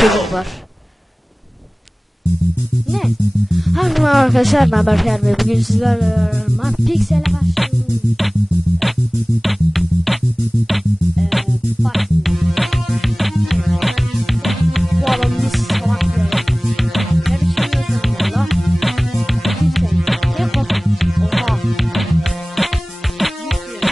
çocuklar. Ne? Hangi arkadaşlar ben Berker ve bugün sizlerle beraber Pixel'e başlıyoruz.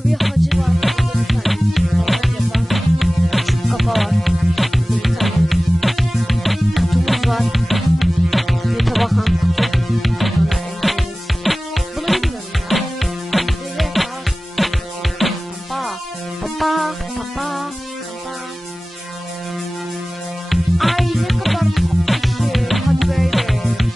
wyjechać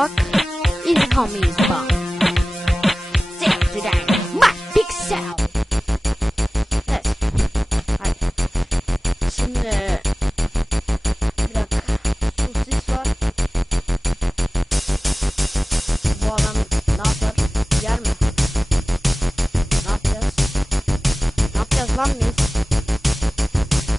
Talk is Commies Box.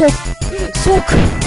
そうそうか。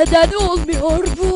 neden olmuyor bu?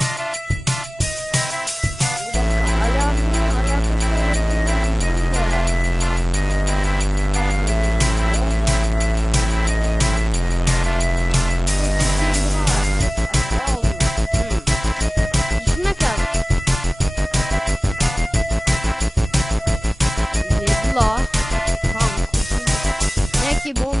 c'est.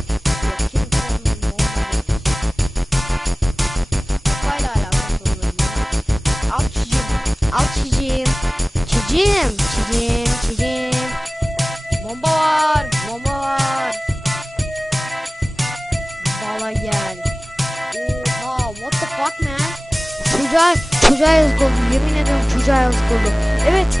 Giles Kolu. Evet,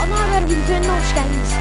ana haber bültenine hoş geldiniz.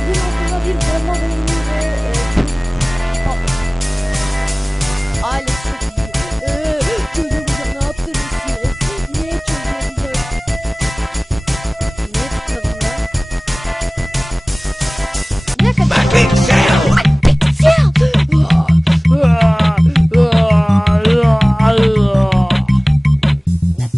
Bugün okulda bir bomba bölümü ve... E, ailesi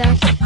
mensaje.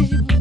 hoje.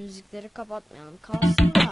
müzikleri kapatmayalım. Kalsın da.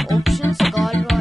Ee, options galiba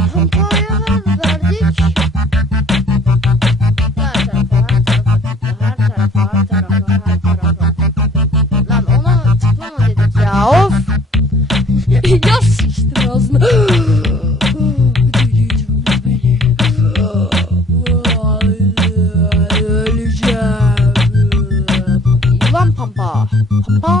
好吧